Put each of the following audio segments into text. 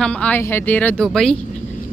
हम आए हैं देरा दुबई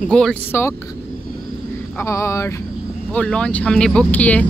गोल्ड सॉक और वो लॉन्च हमने बुक किए,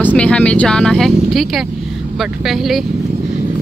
उसमें हमें जाना है, ठीक है? बट पहले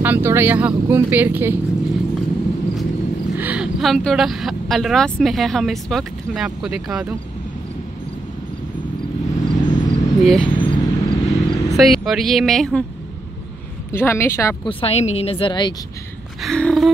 हम थोड़ा यहाँ घूम फिर के, हम थोड़ा अलरास में है हम इस वक्त, मैं आपको दिखा दूँ। ये, सही, और ये मैं हूँ, जो हमेशा आपको साई में ही नज़र आएगी।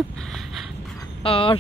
और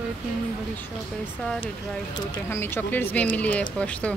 सो इतनी बड़ी शॉप है सारे ड्राई फ्रूट है। हमें चॉकलेट्स भी मिली है फ़र्स्ट तो।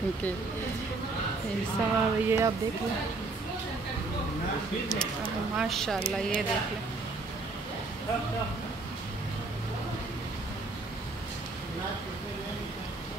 क्योंकि सारे ये आप देख लें। माशाल्लाह ये देख लो।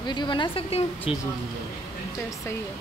वीडियो बना सकती हूँ? जी जी जी फिर सही है।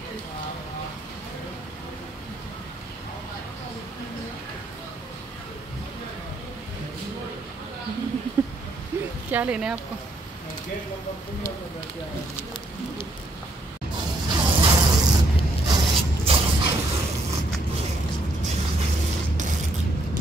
क्या लेने हैं आपको?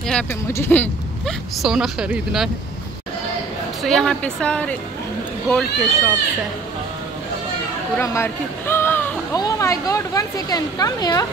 यहाँ पे मुझे सोना ख़रीदना है। तो यहाँ पे सारे गोल्ड के शॉप्स हैं। पूरा market oh my God one second come here